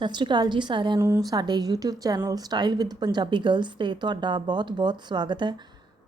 ਸਤਿ ਸ਼੍ਰੀ ਅਕਾਲ ਜੀ ਸਾਰਿਆਂ ਨੂੰ। ਸਾਡੇ YouTube channel style with Punjabi girls ਤੇ ਤੁਹਾਡਾ ਬਹੁਤ-ਬਹੁਤ ਸਵਾਗਤ ਹੈ।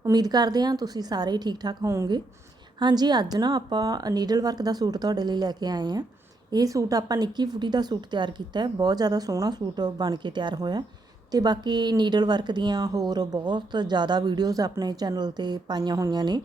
ਉਮੀਦ ਕਰਦੇ ਹਾਂ ਤੁਸੀਂ ਸਾਰੇ ਠੀਕ ਠਾਕ ਹੋਵੋਗੇ। ਹਾਂਜੀ, ਅੱਜ ਨਾ ਆਪਾਂ ਨੀਡਲ ਵਰਕ ਦਾ ਸੂਟ ਤੁਹਾਡੇ ਲਈ ਲੈ ਕੇ ਆਏ ਹਾਂ। ਇਹ ਸੂਟ ਆਪਾਂ ਨਿੱਕੀ ਫੁੱਟੀ ਦਾ ਸੂਟ ਤਿਆਰ ਕੀਤਾ ਹੈ। ਬਹੁਤ ਜ਼ਿਆਦਾ ਸੋਹਣਾ ਸੂਟ ਬਣ ਕੇ ਤਿਆਰ ਹੋਇਆ ਤੇ ਬਾਕੀ ਨੀਡਲ ਵਰਕ ਦੀਆਂ ਹੋਰ ਬਹੁਤ ਜ਼ਿਆਦਾ ਵੀਡੀਓਜ਼ ਆਪਣੇ ਚੈਨਲ ਤੇ ਪਾਈਆਂ ਹੋਈਆਂ ਨੇ।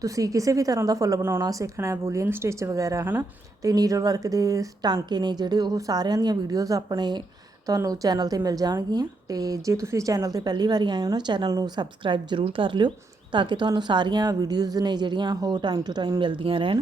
ਤੁਸੀਂ ਕਿਸੇ ਵੀ ਤਰ੍ਹਾਂ ਦਾ ਫੁੱਲ ਬਣਾਉਣਾ, ਸਿੱਖਣਾ ਹੈ ਬੂਲੀਅਨ ਸਟਿਚ ਵਗੈਰਾ, ਹਨਾ? ਤੇ ਨੀਡਲ ਵਰਕ ਦੇ ਟਾਂਕੇ ਨੇ ਜਿਹੜੇ ਉਹ ਸਾਰਿਆਂ ਦੀਆਂ ਵੀਡੀਓਜ਼ ਆਪਣੇ ਤੁਹਾਨੂੰ ਚੈਨਲ ਤੇ ਮਿਲ ਜਾਣਗੀਆਂ। ਤੇ ਜੇ ਤੁਸੀਂ ਚੈਨਲ ਤੇ ਪਹਿਲੀ ਵਾਰੀ ਆਏ ਹੋ ਨਾ ਚੈਨਲ ਨੂੰ ਸਬਸਕ੍ਰਾਈਬ ਜ਼ਰੂਰ ਕਰ ਲਿਓ ਤਾਂ ਕਿ ਤੁਹਾਨੂੰ ਸਾਰੀਆਂ ਵੀਡੀਓਜ਼ ਨੇ ਜਿਹੜੀਆਂ ਉਹ ਟਾਈਮ ਟੂ ਟਾਈਮ ਮਿਲਦੀਆਂ ਰਹਿਣ।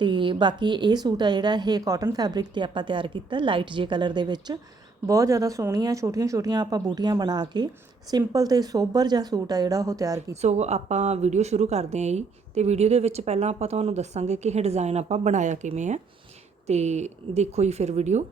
ਤੇ ਬਾਕੀ ਇਹ ਸੂਟ ਆ ਜਿਹੜਾ, ਇਹ ਕਾਟਨ ਫੈਬਰਿਕ ਤੇ ਆਪਾਂ ਤਿਆਰ ਕੀਤਾ ਲਾਈਟ ਜੇ ਕਲਰ ਦੇ ਵਿੱਚ। ਬਹੁਤ ਜ਼ਿਆਦਾ ਸੋਹਣੀਆਂ, ਛੋਟੀਆਂ ਛੋਟੀਆਂ ਆਪਾਂ ਬੂਟੀਆਂ ਬਣਾ ਕੇ ਸਿੰਪਲ ਤੇ ਸੋਬਰ ਜਿਹਾ ਸੂਟ ਆ ਜਿਹੜਾ ਉਹ ਤਿਆਰ ਕੀਤਾ। ਸੋ ਆਪਾਂ ਵੀਡੀਓ ਸ਼ੁਰੂ ਕਰਦੇ ਹਾਂ ਜੀ ਤੇ ਵੀਡੀਓ ਦੇ ਵਿੱਚ ਪਹਿਲਾਂ ਆਪਾਂ ਤੁਹਾਨੂੰ ਦੱਸਾਂਗੇ ਕਿ ਇਹ ਡਿਜ਼ਾਈਨ ਆਪਾਂ ਬਣਾਇਆ ਕਿਵੇਂ ਹੈ। ਤੇ ਦੇਖੋ ਜੀ ਫਿਰ ਵੀਡੀਓ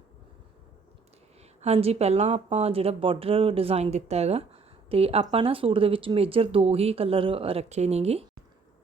ਹਾਂਜੀ, ਪਹਿਲਾਂ ਆਪਾਂ ਜਿਹੜਾ ਬਾਰਡਰ ਡਿਜ਼ਾਈਨ ਦਿੱਤਾ ਹੈਗਾ ਤੇ ਆਪਾਂ ਨਾ ਸੂਟ ਦੇ ਵਿੱਚ ਮੇਜਰ ਦੋ ਹੀ ਕਲਰ ਰੱਖੇ ਨੇਗੇ।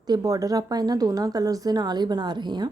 ਤੇ ਬਾਰਡਰ ਆਪਾਂ ਇਹਨਾਂ ਦੋਨਾਂ ਕਲਰਸ ਦੇ ਨਾਲ ਹੀ ਬਣਾ ਰਹੇ ਹਾਂ।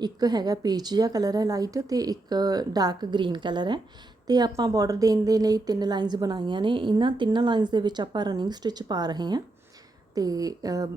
ਇੱਕ ਹੈਗਾ ਪੀਚ ਜਿਹਾ ਕਲਰ ਹੈ ਲਾਈਟ ਤੇ ਇੱਕ ਡਾਰਕ ਗ੍ਰੀਨ ਕਲਰ ਹੈ। ਤੇ ਆਪਾਂ ਬਾਰਡਰ ਦੇਣ ਦੇ ਲਈ ਤਿੰਨ ਲਾਈਨਸ ਬਣਾਈਆਂ ਨੇ। ਇਹਨਾਂ ਤਿੰਨਾਂ ਲਾਈਨਸ ਦੇ ਵਿੱਚ ਆਪਾਂ ਰਨਿੰਗ ਸਟਿਚ ਪਾ ਰਹੇ ਹਾਂ। ਤੇ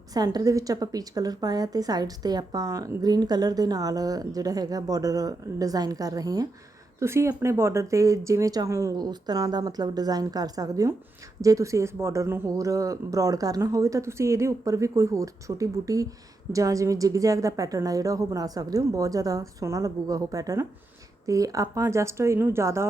ਸੈਂਟਰ ਦੇ ਵਿੱਚ ਆਪਾਂ ਪੀਚ ਕਲਰ ਪਾਇਆ ਤੇ ਸਾਈਡਸ ਤੇ ਆਪਾਂ ਗ੍ਰੀਨ ਕਲਰ ਦੇ ਨਾਲ ਜਿਹੜਾ ਹੈਗਾ ਬਾਰਡਰ ਡਿਜ਼ਾਈਨ ਕਰ ਰਹੇ ਹਾਂ। ਤੁਸੀਂ ਆਪਣੇ ਬਾਰਡਰ ਤੇ ਜਿਵੇਂ ਚਾਹੋ ਉਸ ਤਰ੍ਹਾਂ ਦਾ ਮਤਲਬ ਡਿਜ਼ਾਈਨ ਕਰ ਸਕਦੇ ਹੋ। ਜੇ ਤੁਸੀਂ ਇਸ ਬਾਰਡਰ ਨੂੰ ਹੋਰ ਬ੍ਰੌਡ ਕਰਨਾ ਹੋਵੇ ਤਾਂ ਤੁਸੀਂ ਇਹਦੇ ਉੱਪਰ ਵੀ ਕੋਈ ਹੋਰ ਛੋਟੀ ਬੂਟੀ ਜਾਂ ਜਿਵੇਂ ਜਿਗ ਜੈਗ ਦਾ ਪੈਟਰਨ ਆ ਜਿਹੜਾ ਉਹ ਬਣਾ ਸਕਦੇ ਹੋ। ਬਹੁਤ ਜ਼ਿਆਦਾ ਸੋਹਣਾ ਲੱਗੂਗਾ ਉਹ ਪੈਟਰਨ ਅਤੇ ਆਪਾਂ ਜਸਟ ਇਹਨੂੰ ਜ਼ਿਆਦਾ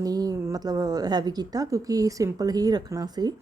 ਨਹੀਂ ਮਤਲਬ ਹੈਵੀ ਕੀਤਾ ਕਿਉਂਕਿ ਸਿੰਪਲ ਹੀ ਰੱਖਣਾ ਸੀ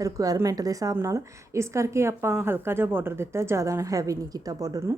ਰਿਕੁਆਇਰਮੈਂਟ ਦੇ ਹਿਸਾਬ ਨਾਲ। ਇਸ ਕਰਕੇ ਆਪਾਂ ਹਲਕਾ ਜਿਹਾ ਬਾਰਡਰ ਦਿੱਤਾ, ਜ਼ਿਆਦਾ ਹੈਵੀ ਨਹੀਂ ਕੀਤਾ ਬਾਰਡਰ ਨੂੰ।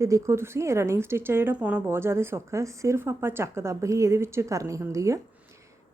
ਤੇ ਦੇਖੋ ਤੁਸੀਂ ਰਨਿੰਗ ਸਟਿਚ ਹੈ ਜਿਹੜਾ ਪਾਉਣਾ ਬਹੁਤ ਜ਼ਿਆਦਾ ਸੌਖਾ ਹੈ। ਸਿਰਫ ਆਪਾਂ ਚੱਕ ਦੱਬ ਹੀ ਇਹਦੇ ਵਿੱਚ ਕਰਨੀ ਹੁੰਦੀ ਹੈ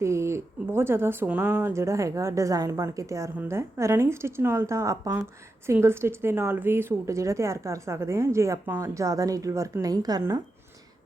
ਤੇ ਬਹੁਤ ਜ਼ਿਆਦਾ ਸੋਹਣਾ ਜਿਹੜਾ ਹੈਗਾ ਡਿਜ਼ਾਈਨ ਬਣ ਕੇ ਤਿਆਰ ਹੁੰਦਾ ਹੈ। ਰਨਿੰਗ ਸਟਿਚ ਨਾਲ ਤਾਂ ਆਪਾਂ ਸਿੰਗਲ ਸਟਿਚ ਦੇ ਨਾਲ ਵੀ ਸੂਟ ਜਿਹੜਾ ਤਿਆਰ ਕਰ ਸਕਦੇ ਹਾਂ। ਜੇ ਆਪਾਂ ਜ਼ਿਆਦਾ ਨੀਡਲ ਵਰਕ ਨਹੀਂ ਕਰਨਾ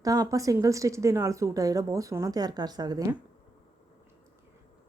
ਤਾਂ ਆਪਾਂ ਸਿੰਗਲ ਸਟਿਚ ਦੇ ਨਾਲ ਸੂਟ ਆ ਜਿਹੜਾ ਬਹੁਤ ਸੋਹਣਾ ਤਿਆਰ ਕਰ ਸਕਦੇ ਹਾਂ।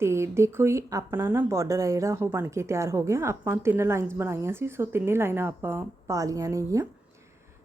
ਤੇ ਦੇਖੋ ਜੀ, ਆਪਣਾ ਨਾ ਬਾਰਡਰ ਹੈ ਜਿਹੜਾ ਉਹ ਬਣ ਕੇ ਤਿਆਰ ਹੋ ਗਿਆ। ਆਪਾਂ ਤਿੰਨ ਲਾਈਨਸ ਬਣਾਈਆਂ ਸੀ, ਸੋ ਤਿੰਨੇ ਲਾਈਨਾਂ ਆਪਾਂ ਪਾ ਲੀਆਂ ਨੇਗੀਆਂ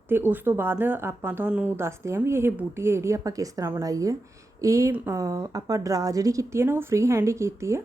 ਤੇ ਉਸ ਤੋਂ ਬਾਅਦ ਆਪਾਂ ਤੁਹਾਨੂੰ ਦੱਸਦੇ ਹਾਂ ਵੀ ਇਹ ਬੂਟੀ ਹੈ ਜਿਹੜੀ ਆਪਾਂ ਕਿਸ ਤਰ੍ਹਾਂ ਬਣਾਈ ਹੈ। ਇਹ ਆਪਾਂ ਡਰਾ ਜਿਹੜੀ ਕੀਤੀ ਹੈ ਨਾ, ਉਹ ਫ੍ਰੀ ਹੈਂਡ ਹੀ ਕੀਤੀ ਹੈ।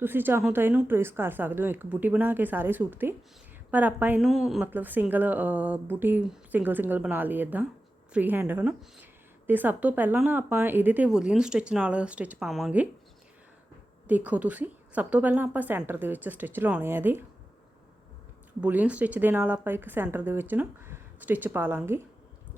ਤੁਸੀਂ ਚਾਹੋ ਤਾਂ ਇਹਨੂੰ ਟ੍ਰੇਸ ਕਰ ਸਕਦੇ ਹੋ ਇੱਕ ਬੂਟੀ ਬਣਾ ਕੇ ਸਾਰੇ ਸੂਟ ਤੇ। ਪਰ ਆਪਾਂ ਇਹਨੂੰ ਮਤਲਬ ਸਿੰਗਲ ਬੂਟੀ ਸਿੰਗਲ ਸਿੰਗਲ ਬਣਾ ਲਈ ਇਦਾਂ ਫ੍ਰੀ ਹੈਂਡ ਹੈ ਨਾ ਤੇ ਸਭ ਤੋਂ ਪਹਿਲਾਂ ਨਾ ਆਪਾਂ ਇਹਦੇ ਤੇ ਵੂਲੀਅਨ ਸਟਿਚ ਨਾਲ ਸਟਿਚ ਪਾਵਾਂਗੇ। ਦੇਖੋ ਤੁਸੀਂ, ਸਭ ਤੋਂ ਪਹਿਲਾਂ ਆਪਾਂ ਸੈਂਟਰ ਦੇ ਵਿੱਚ ਸਟਿਚ ਲਾਉਣੇ ਆ ਇਹਦੇ। ਬੂਲੀਅਨ ਸਟਿਚ ਦੇ ਨਾਲ ਆਪਾਂ ਇੱਕ ਸੈਂਟਰ ਦੇ ਵਿੱਚ ਨਾ ਸਟਿਚ ਪਾ ਲਾਂਗੇ।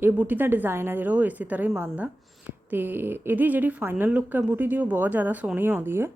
ਇਹ ਬੂਟੀ ਦਾ ਡਿਜ਼ਾਈਨ ਆ ਜਿਹੜਾ, ਉਹ ਇਸੇ ਤਰ੍ਹਾਂ ਹੀ ਬਣਦਾ। ਤੇ ਇਹਦੀ ਜਿਹੜੀ ਫਾਈਨਲ ਲੁੱਕ ਹੈ ਬੂਟੀ ਦੀ, ਉਹ ਬਹੁਤ ਜ਼ਿਆਦਾ ਸੋਹਣੀ ਆਉਂਦੀ ਹੈ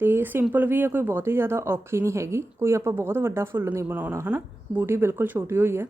ਤੇ ਸਿੰਪਲ ਵੀ ਹੈ ਕੋਈ ਬਹੁਤ ਹੀ ਜ਼ਿਆਦਾ ਔਖੀ ਨਹੀਂ ਹੈਗੀ। ਕੋਈ ਆਪਾਂ ਬਹੁਤ ਵੱਡਾ ਫੁੱਲ ਨਹੀਂ ਬਣਾਉਣਾ, ਹਨਾ? ਬੂਟੀ ਬਿਲਕੁਲ ਛੋਟੀ ਹੋਈ ਹੈ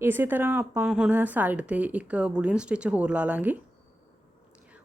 ਇਸੇ ਤਰ੍ਹਾਂ ਆਪਾਂ ਹੁਣ ਸਾਈਡ ਤੇ ਇੱਕ ਬੁਲੀਅਨ ਸਟਿਚ ਹੋਰ ਲਾ ਲਾਂਗੇ।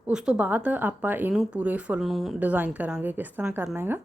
ਉਸ ਤੋਂ ਬਾਅਦ ਆਪਾਂ ਇਹਨੂੰ ਪੂਰੇ ਫੁੱਲ ਨੂੰ ਡਿਜ਼ਾਈਨ ਕਰਾਂਗੇ ਕਿਸ ਤਰ੍ਹਾਂ ਕਰਨਾ ਹੈਗਾ।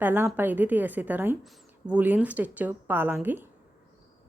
ਪਹਿਲਾਂ ਆਪਾਂ ਇਹਦੇ ਤੇ ਇਸੇ ਤਰ੍ਹਾਂ ਹੀ ਵੂਲੀਅਨ ਸਟਿਚ ਪਾ ਲਾਂਗੇ।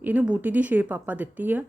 ਇਹਨੂੰ ਬੂਟੀ ਦੀ ਸ਼ੇਪ ਆਪਾਂ ਦਿੱਤੀ ਆ।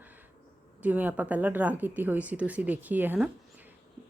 ਜਿਵੇਂ ਆਪਾਂ ਪਹਿਲਾਂ ਡਰਾ ਕੀਤੀ ਹੋਈ ਸੀ, ਤੁਸੀਂ ਦੇਖੀ ਹੈ, ਹਨਾ?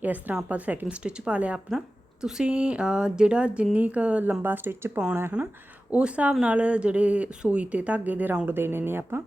ਇਸ ਤਰ੍ਹਾਂ ਆਪਾਂ ਸੈਕਿੰਡ ਸਟਿਚ ਪਾ ਲਿਆ ਆਪਣਾ। ਤੁਸੀਂ ਜਿਹੜਾ ਜਿੰਨੀ ਕ ਲੰਬਾ ਸਟਿਚ ਪਾਉਣਾ ਹੈ, ਹਨਾ? ਉਸ ਹਿਸਾਬ ਨਾਲ ਜਿਹੜੇ ਸੂਈ ਤੇ ਧਾਗੇ ਦੇ ਰਾਉਂਡ ਦੇਣੇ ਨੇ ਆਪਾਂ।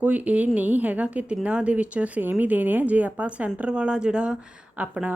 ਕੋਈ ਇਹ ਨਹੀਂ ਹੈਗਾ ਕਿ ਤਿੰਨਾਂ ਦੇ ਵਿੱਚ ਸੇਮ ਹੀ ਦੇਣੇ ਆ। ਜੇ ਆਪਾਂ ਸੈਂਟਰ ਵਾਲਾ ਜਿਹੜਾ ਆਪਣਾ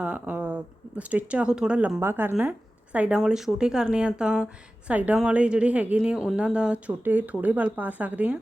ਸਟਿਚ ਆ, ਉਹ ਥੋੜਾ ਲੰਬਾ ਕਰਨਾ ਸਾਈਡਾਂ ਵਾਲੇ ਛੋਟੇ ਕਰਨੇ ਆ ਤਾਂ ਸਾਈਡਾਂ ਵਾਲੇ ਜਿਹੜੇ ਹੈਗੇ ਨੇ, ਉਹਨਾਂ ਦਾ ਛੋਟੇ ਥੋੜੇ ਬਲ ਪਾ ਸਕਦੇ ਆ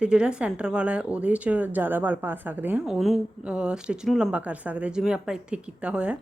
ਤੇ ਜਿਹੜਾ ਸੈਂਟਰ ਵਾਲਾ ਉਹਦੇ 'ਚ ਜ਼ਿਆਦਾ ਬਲ ਪਾ ਸਕਦੇ ਆ। ਉਹਨੂੰ ਸਟਿਚ ਨੂੰ ਲੰਬਾ ਕਰ ਸਕਦੇ ਜਿਵੇਂ ਆਪਾਂ ਇੱਥੇ ਕੀਤਾ ਹੋਇਆ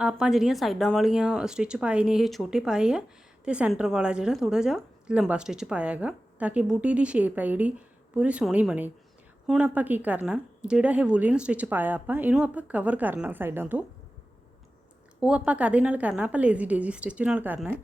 ਆਪਾਂ ਜਿਹੜੀਆਂ ਸਾਈਡਾਂ ਵਾਲੀਆਂ ਸਟਿਚ ਪਾਏ ਨੇ, ਇਹ ਛੋਟੇ ਪਾਏ ਆ ਤੇ ਸੈਂਟਰ ਵਾਲਾ ਜਿਹੜਾ ਥੋੜਾ ਜਿਹਾ ਲੰਬਾ ਸਟਿਚ ਪਾਇਆ ਹੈਗਾ, ਤਾਂ ਕਿ ਬੂਟੀ ਦੀ ਸ਼ੇਪ ਹੈ ਜਿਹੜੀ ਪੂਰੀ ਸੋਹਣੀ ਬਣੇ। ਹੁਣ ਆਪਾਂ ਕੀ ਕਰਨਾ, ਜਿਹੜਾ ਇਹ ਵੂਲੀਅਨ ਸਟਿਚ ਪਾਇਆ ਆਪਾਂ, ਇਹਨੂੰ ਆਪਾਂ ਕਵਰ ਕਰਨਾ ਸਾਈਡਾਂ ਤੋਂ। ਉਹ ਆਪਾਂ ਕਾਦੇ ਨਾਲ ਕਰਨਾ, ਆਪਾਂ ਲੇਜ਼ੀ ਡੇਜ਼ੀ ਸਟਿਚ ਨਾਲ ਕਰਨਾ ਹੈ।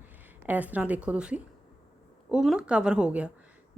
ਇਸ ਤਰ੍ਹਾਂ ਦੇਖੋ ਤੁਸੀਂ, ਉਹ ਨਾ ਕਵਰ ਹੋ ਗਿਆ।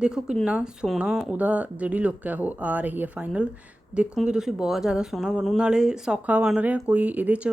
ਦੇਖੋ ਕਿੰਨਾ ਸੋਹਣਾ ਉਹਦਾ ਜਿਹੜੀ ਲੁੱਕ ਹੈ, ਉਹ ਆ ਰਹੀ ਹੈ ਫਾਈਨਲ ਦੇਖੋਗੇ ਤੁਸੀਂ ਬਹੁਤ ਜ਼ਿਆਦਾ ਸੋਹਣਾ ਬਣੂ। ਨਾਲੇ ਸੌਖਾ ਬਣ ਰਿਹਾ, ਕੋਈ ਇਹਦੇ 'ਚ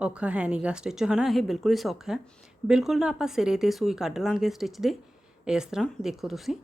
ਔਖਾ ਹੈ ਨਹੀਂਗਾ ਸਟਿਚ ਹਨਾ? ਇਹ ਬਿਲਕੁਲ ਹੀ ਸੌਖਾ ਹੈ। ਬਿਲਕੁਲ ਨਾ ਆਪਾਂ ਸਿਰੇ ਤੇ ਸੂਈ ਕੱਢ ਲਾਂਗੇ ਸਟਿਚ ਦੇ। ਇਸ ਤਰ੍ਹਾਂ ਦੇਖੋ ਤੁਸੀਂ।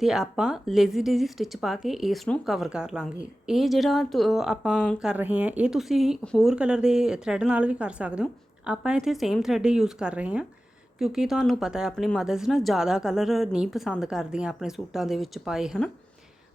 ਤੇ ਆਪਾਂ ਲੇਜ਼ੀ ਡੇਜ਼ੀ ਸਟਿਚ ਪਾ ਕੇ ਇਸ ਨੂੰ ਕਵਰ ਕਰ ਲਾਂਗੇ। ਇਹ ਜਿਹੜਾ ਆਪਾਂ ਕਰ ਰਹੇ ਹਾਂ, ਇਹ ਤੁਸੀਂ ਹੋਰ ਕਲਰ ਦੇ ਥ੍ਰੈਡ ਨਾਲ ਵੀ ਕਰ ਸਕਦੇ ਹੋ। ਆਪਾਂ ਇੱਥੇ ਸੇਮ ਥ੍ਰੈਡ ਹੀ ਯੂਜ਼ ਕਰ ਰਹੇ ਹਾਂ, ਕਿਉਂਕਿ ਤੁਹਾਨੂੰ ਪਤਾ ਹੈ, ਆਪਣੀ ਮਦਰਸ ਨਾ ਜ਼ਿਆਦਾ ਕਲਰ ਨਹੀਂ ਪਸੰਦ ਕਰਦੀਆਂ ਆਪਣੇ ਸੂਟਾਂ ਦੇ ਵਿੱਚ ਪਾਏ, ਹਨਾ।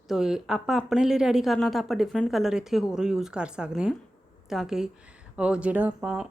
ਤੇ ਆਪਾਂ ਆਪਣੇ ਲਈ ਰੈਡੀ ਕਰਨਾ ਤਾਂ ਆਪਾਂ ਡਿਫਰੈਂਟ ਕਲਰ ਇੱਥੇ ਹੋਰ ਯੂਜ਼ ਕਰ ਸਕਦੇ ਹਾਂ, ਤਾਂ ਕਿ ਉਹ ਜਿਹੜਾ ਆਪਾਂ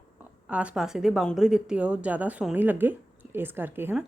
ਆਸ ਪਾਸੇ ਦੇ ਬਾਉਂਡਰੀ ਦਿੱਤੀ ਉਹ ਜ਼ਿਆਦਾ ਸੋਹਣੀ ਲੱਗੇ ਇਸ ਕਰਕੇ, ਹਨਾ।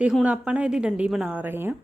ਤੇ ਹੁਣ ਆਪਾਂ ਨਾ ਇਹਦੀ ਡੰਡੀ ਬਣਾ ਰਹੇ ਹਾਂ।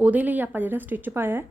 ਉਹਦੇ ਲਈ ਆਪਾਂ ਜਿਹੜਾ ਸਟਿਚ ਪਾਇਆ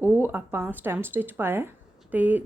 ਉਹ ਆਪਾਂ ਸਟੈਮ ਸਟਿਚ ਪਾਇਆ ਹੈ ਤੇ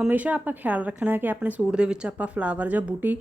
ਹਮੇਸ਼ਾ ਆਪਾਂ ਖਿਆਲ ਰੱਖਣਾ ਹੈ ਕਿ ਆਪਣੇ ਸੂਟ ਦੇ ਵਿੱਚ ਆਪਾਂ ਫਲਾਵਰ ਜਾਂ ਬੂਟੀ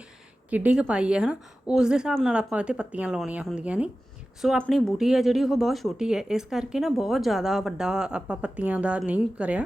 ਕਿੱਡੀ ਕੁ ਪਾਈ ਹੈ, ਹਨਾ? ਉਸ ਦੇ ਹਿਸਾਬ ਨਾਲ ਆਪਾਂ ਇੱਥੇ ਪੱਤੀਆਂ ਲਾਉਣੀਆਂ ਹੁੰਦੀਆਂ ਨੇ। ਸੋ ਆਪਣੀ ਬੂਟੀ ਹੈ ਜਿਹੜੀ, ਉਹ ਬਹੁਤ ਛੋਟੀ ਹੈ। ਇਸ ਕਰਕੇ ਨਾ ਬਹੁਤ ਜ਼ਿਆਦਾ ਵੱਡਾ ਆਪਾਂ ਪੱਤੀਆਂ ਦਾ ਨਹੀਂ ਕਰਿਆ।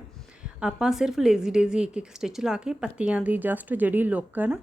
ਆਪਾਂ ਸਿਰਫ ਲੇਜ਼ੀ ਡੇਜ਼ੀ ਇੱਕ ਇੱਕ ਸਟਿਚ ਲਾ ਕੇ ਪੱਤੀਆਂ ਦੀ ਜਸਟ ਜਿਹੜੀ ਲੁੱਕ ਹੈ ਨਾ,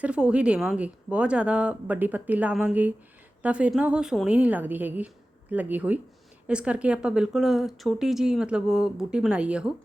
ਸਿਰਫ ਉਹੀ ਦੇਵਾਂਗੇ। ਬਹੁਤ ਜ਼ਿਆਦਾ ਵੱਡੀ ਪੱਤੀ ਲਾਵਾਂਗੇ ਤਾਂ ਫਿਰ ਨਾ ਉਹ ਸੋਹਣੀ ਨਹੀਂ ਲੱਗਦੀ ਹੈਗੀ, ਲੱਗੀ ਹੋਈ। ਇਸ ਕਰਕੇ ਆਪਾਂ ਬਿਲਕੁਲ ਛੋਟੀ ਜੀ ਮਤਲਬ ਬੂਟੀ ਬਣਾਈ ਹੈ ਉਹ।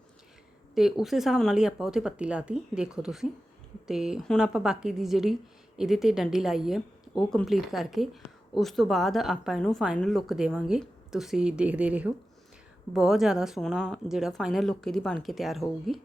ਤੇ ਉਸ ਹਿਸਾਬ ਨਾਲ ਹੀ ਆਪਾਂ ਉਹ 'ਤੇ ਪੱਤੀ ਲਾਤੀ, ਦੇਖੋ ਤੁਸੀਂ। ਤੇ ਹੁਣ ਆਪਾਂ ਬਾਕੀ ਦੀ ਜਿਹੜੀ ਇਹਦੇ ਤੇ ਡੰਡੀ ਲਾਈ ਹੈ, ਉਹ ਕੰਪਲੀਟ ਕਰਕੇ ਉਸ ਤੋਂ ਬਾਅਦ ਆਪਾਂ ਇਹਨੂੰ ਫਾਈਨਲ ਲੁੱਕ ਦੇਵਾਂਗੇ। ਤੁਸੀਂ ਦੇਖਦੇ ਰਹੋ। ਬਹੁਤ ਜ਼ਿਆਦਾ ਸੋਹਣਾ ਜਿਹੜਾ ਫਾਈਨਲ ਲੁੱਕ ਇਹਦੀ ਬਣ ਕੇ ਤਿਆਰ ਹੋਊਗੀ।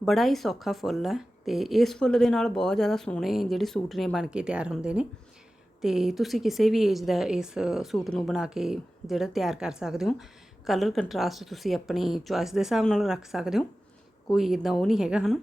ਬੜਾ ਹੀ ਸੌਖਾ ਫੁੱਲ ਹੈ ਤੇ ਇਸ ਫੁੱਲ ਦੇ ਨਾਲ ਬਹੁਤ ਜ਼ਿਆਦਾ ਸੋਹਣੇ ਜਿਹੜੇ ਸੂਟ ਨੇ ਬਣ ਕੇ ਤਿਆਰ ਹੁੰਦੇ ਨੇ। ਤੇ ਤੁਸੀਂ ਕਿਸੇ ਵੀ ਏਜ ਦਾ ਇਸ ਸੂਟ ਨੂੰ ਬਣਾ ਕੇ ਜਿਹੜਾ ਤਿਆਰ ਕਰ ਸਕਦੇ ਹੋ। ਕਲਰ ਕੰਟਰਾਸਟ ਤੁਸੀਂ ਆਪਣੀ ਚੁਆਇਸ ਦੇ ਹਿਸਾਬ ਨਾਲ ਰੱਖ ਸਕਦੇ ਹੋ। ਕੋਈ ਇਦਾਂ ਉਹ ਨਹੀਂ ਹੈਗਾ, ਹਨਾ?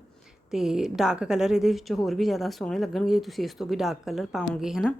ਤੇ ਡਾਰਕ ਕਲਰ ਇਹਦੇ ਵਿੱਚ ਹੋਰ ਵੀ ਜ਼ਿਆਦਾ ਸੋਹਣੇ ਲੱਗਣਗੇ, ਤੁਸੀਂ ਇਸ ਤੋਂ ਵੀ ਡਾਰਕ ਕਲਰ ਪਾਓਗੇ, ਹਨਾ?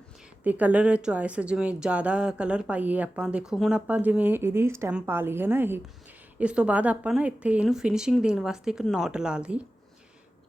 ਤੇ ਕਲਰ ਚੁਆਇਸ ਜਿਵੇਂ ਜ਼ਿਆਦਾ ਕਲਰ ਪਾਈਏ ਆਪਾਂ, ਦੇਖੋ ਹੁਣ ਆਪਾਂ ਜਿਵੇਂ ਇਹਦੀ ਸਟੈਮ ਪਾ ਲਈ ਹੈ ਨਾ ਇਹ? ਇਸ ਤੋਂ ਬਾਅਦ ਆਪਾਂ ਨਾ ਇੱਥੇ ਇਹਨੂੰ ਫਿਨਿਸ਼ਿੰਗ ਦੇਣ ਵਾਸਤੇ ਇੱਕ ਨੋਟ ਲਾ ਲਈ।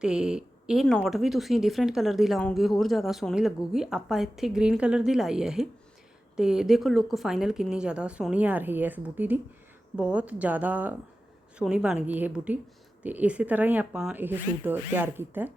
ਤੇ ਇਹ ਨੋਟ ਵੀ ਤੁਸੀਂ ਡਿਫਰੈਂਟ ਕਲਰ ਦੀ ਲਾਓਗੇ, ਹੋਰ ਜ਼ਿਆਦਾ ਸੋਹਣੀ ਲੱਗੂਗੀ। ਆਪਾਂ ਇੱਥੇ ਗ੍ਰੀਨ ਕਲਰ ਦੀ ਲਾਈ ਹੈ ਇਹ। ਤੇ ਦੇਖੋ ਲੁੱਕ ਫਾਈਨਲ ਕਿੰਨੀ ਜ਼ਿਆਦਾ ਸੋਹਣੀ ਆ ਰਹੀ ਹੈ ਇਸ ਬੂਟੀ ਦੀ। ਬਹੁਤ ਜ਼ਿਆਦਾ ਸੋਹਣੀ ਬਣ ਗਈ ਇਹ ਬੂਟੀ। ਤੇ ਇਸੇ ਤਰ੍ਹਾਂ ਹੀ ਆਪਾਂ ਇਹ ਸੂਟ ਤਿਆਰ ਕੀਤਾ ਹੈ।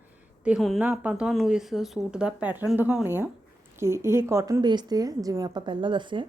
ਤੇ ਹੁਣ ਨਾ ਆਪਾਂ ਤੁਹਾਨੂੰ ਇਸ ਸੂਟ ਦਾ ਪੈਟਰਨ ਦਿਖਾਉਣੇ ਆ ਕਿ ਇਹ ਕਾਟਨ ਬੇਸ ਤੇ ਹੈ, ਜਿਵੇਂ ਆਪਾਂ ਪਹਿਲਾਂ ਦੱਸਿਆ।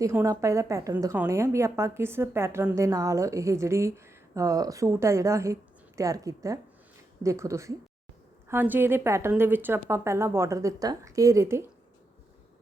ਤੇ ਹੁਣ ਆਪਾਂ ਇਹਦਾ ਪੈਟਰਨ ਦਿਖਾਉਣੇ ਆ ਵੀ ਆਪਾਂ ਕਿਸ ਪੈਟਰਨ ਦੇ ਨਾਲ ਇਹ ਜਿਹੜੀ ਸੂਟ ਹੈ ਜਿਹੜਾ ਇਹ ਤਿਆਰ ਕੀਤਾ ਦੇਖੋ ਤੁਸੀਂ। ਹਾਂਜੀ, ਇਹਦੇ ਪੈਟਰਨ ਦੇ ਵਿੱਚ ਆਪਾਂ ਪਹਿਲਾਂ ਬਾਰਡਰ ਦਿੱਤਾ ਘੇਰੇ ਤੇ।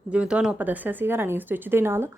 ਜਿਵੇਂ ਤੁਹਾਨੂੰ ਆਪਾਂ ਦੱਸਿਆ ਸੀਗਾ ਰਨਿੰਗ ਸਟਿਚ ਦੇ ਨਾਲ।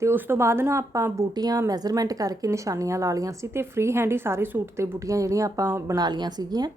ਤੇ ਉਸ ਤੋਂ ਬਾਅਦ ਨਾ ਆਪਾਂ ਬੂਟੀਆਂ ਮੈਜ਼ਰਮੈਂਟ ਕਰਕੇ ਨਿਸ਼ਾਨੀਆਂ ਲਾ ਲਈਆਂ ਸੀ ਤੇ ਫ੍ਰੀ ਹੈਂਡ ਹੀ ਸਾਰੇ ਸੂਟ ਤੇ ਬੂਟੀਆਂ ਜਿਹੜੀਆਂ ਆਪਾਂ ਬਣਾ ਲਈਆਂ ਸੀਗੀਆਂ।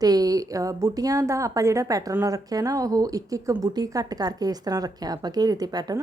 ਤੇ ਬੂਟੀਆਂ ਦਾ ਆਪਾਂ ਜਿਹੜਾ ਪੈਟਰਨ ਰੱਖਿਆ ਨਾ, ਉਹ ਇੱਕ ਇੱਕ ਬੂਟੀ ਘੱਟ ਕਰਕੇ ਇਸ ਤਰ੍ਹਾਂ ਰੱਖਿਆ ਆਪਾਂ ਘੇਰੇ ਤੇ ਪੈਟਰਨ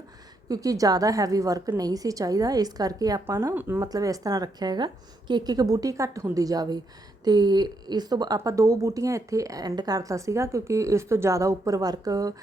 ਕਿਉਂਕਿ ਜ਼ਿਆਦਾ ਹੈਵੀ ਵਰਕ ਨਹੀਂ ਸੀ ਚਾਹੀਦਾ। ਇਸ ਕਰਕੇ ਆਪਾਂ ਨਾ ਮਤਲਬ ਇਸ ਤਰ੍ਹਾਂ ਰੱਖਿਆ ਹੈਗਾ ਕਿ ਇੱਕ ਇੱਕ ਬੂਟੀ ਘੱਟ ਹੁੰਦੀ ਜਾਵੇ। ਤੇ ਇਸ ਤੋਂ ਬਾ- ਆਪਾਂ ਦੋ ਬੂਟੀਆਂ ਇੱਥੇ ਐਂਡ ਕਰਤਾ ਸੀਗਾ ਕਿਉਂਕਿ ਇਸ ਤੋਂ ਜ਼ਿਆਦਾ ਉੱਪਰ ਵਰਕ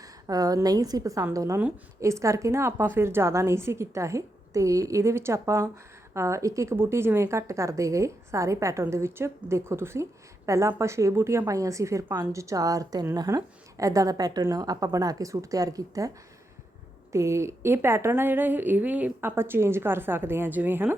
ਨਹੀਂ ਸੀ ਪਸੰਦ ਉਹਨਾਂ ਨੂੰ। ਇਸ ਕਰਕੇ ਨਾ ਆਪਾਂ ਫਿਰ ਜ਼ਿਆਦਾ ਨਹੀਂ ਸੀ ਕੀਤਾ ਇਹ। ਤੇ ਇਹਦੇ ਵਿੱਚ ਆਪਾਂ ਇੱਕ ਇੱਕ ਬੂਟੀ ਜਿਵੇਂ ਘੱਟ ਕਰਦੇ ਗਏ ਸਾਰੇ ਪੈਟਰਨ ਦੇ ਵਿੱਚ, ਦੇਖੋ ਤੁਸੀਂ। ਪਹਿਲਾਂ ਆਪਾਂ 6 ਬੂਟੀਆਂ ਪਾਈਆਂ ਸੀ, ਫਿਰ 5 4 3 ਹਨਾ? ਐਦਾਂ ਦਾ ਪੈਟਰਨ ਆਪਾਂ ਬਣਾ ਕੇ ਸੂਟ ਤਿਆਰ ਕੀਤਾ। ਹੈ। ਤੇ ਇਹ ਪੈਟਰਨ ਆ ਜਿਹੜਾ ਇਹ ਵੀ ਆਪਾਂ ਚੇਂਜ ਕਰ ਸਕਦੇ ਹਾਂ ਜਿਵੇਂ, ਹਨਾ?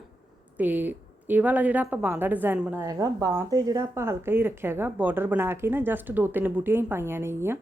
ਤੇ ਇਹ ਵਾਲਾ ਜਿਹੜਾ ਆਪਾਂ ਬਾਂਹ ਦਾ ਡਿਜ਼ਾਈਨ ਬਣਾਇਆ ਹੈਗਾ, ਬਾਂਹ ਤੇ ਜਿਹੜਾ ਆਪਾਂ ਹਲਕਾ ਹੀ ਰੱਖਿਆ ਹੈਗਾ ਬਾਰਡਰ ਬਣਾ ਕੇ ਨਾ ਜਸਟ ਦੋ ਤਿੰਨ ਬੂਟੀਆਂ ਹੀ ਪਾਈਆਂ ਨੇਗੀਆਂ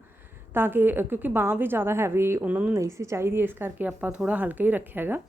ਤਾਂ ਕਿ, ਕਿਉਂਕਿ ਬਾਂਹ ਵੀ ਜ਼ਿਆਦਾ ਹੈਵੀ ਉਹਨਾਂ ਨੂੰ ਨਹੀਂ ਸੀ ਚਾਹੀਦੀ, ਇਸ ਕਰਕੇ ਆਪਾਂ ਥੋੜਾ ਹਲਕਾ ਹੀ ਰੱਖਿਆ ਹੈਗਾ।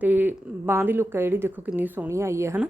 ਤੇ ਬਾਂਹ ਦੀ ਲੁੱਕ ਹੈ ਜਿਹੜੀ ਦੇਖੋ ਕਿੰਨੀ ਸੋਹਣੀ ਆਈ ਹੈ, ਹਨਾ?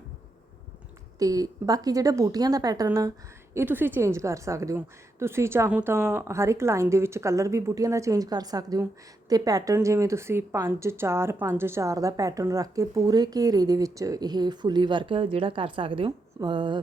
ਤੇ ਬਾਕੀ ਜਿਹੜਾ ਬੂਟੀਆਂ ਦਾ ਪੈਟਰਨ ਇਹ ਤੁਸੀਂ ਚੇਂਜ ਕਰ ਸਕਦੇ ਹੋ। ਤੁਸੀਂ ਚਾਹੋ ਤਾਂ ਹਰ ਇੱਕ ਲਾਈਨ ਦੇ ਵਿੱਚ ਕਲਰ ਵੀ ਬੂਟੀਆਂ ਦਾ ਚੇਂਜ ਕਰ ਸਕਦੇ ਹੋ ਤੇ ਪੈਟਰਨ ਜਿਵੇਂ ਤੁਸੀਂ 5 4 5 4 ਦਾ ਪੈਟਰਨ ਰੱਖ ਕੇ ਪੂਰੇ ਘੇਰੇ ਦੇ ਵਿੱਚ ਇਹ ਫੁੱਲੀ ਵਰਕ ਜਿਹੜਾ ਕਰ ਸਕਦੇ ਹੋ।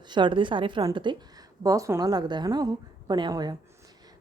ਸ਼ਰਟ ਦੇ ਸਾਰੇ ਫਰੰਟ ਤੇ ਬਹੁਤ ਸੋਹਣਾ ਲੱਗਦਾ ਹੈ ਨਾ ਉਹ ਬਣਿਆ ਹੋਇਆ।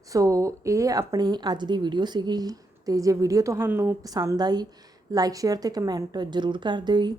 ਸੋ ਇਹ ਆਪਣੀ ਅੱਜ ਦੀ ਵੀਡੀਓ ਸੀਗੀ ਜੀ ਤੇ ਜੇ ਵੀਡੀਓ ਤੁਹਾਨੂੰ ਪਸੰਦ ਆਈ ਲਾਈਕ ਸ਼ੇਅਰ ਤੇ ਕਮੈਂਟ ਜ਼ਰੂਰ ਕਰ ਦਿਓ ਜੀ।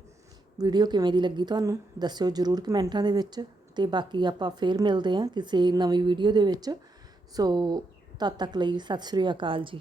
ਵੀਡੀਓ ਕਿਵੇਂ ਦੀ ਲੱਗੀ ਤੁਹਾਨੂੰ ਦੱਸਿਓ ਜ਼ਰੂਰ ਕਮੈਂਟਾਂ ਦੇ ਵਿੱਚ। ਤੇ ਬਾਕੀ ਆਪਾਂ ਫੇਰ ਮਿਲਦੇ ਹਾਂ ਕਿਸੇ ਨਵੀਂ ਵੀਡੀਓ ਦੇ ਵਿੱਚ। ਸੋ ਤਦ ਤੱਕ ਲਈ ਸਤਿ ਸ਼੍ਰੀ ਅਕਾਲ ਜੀ।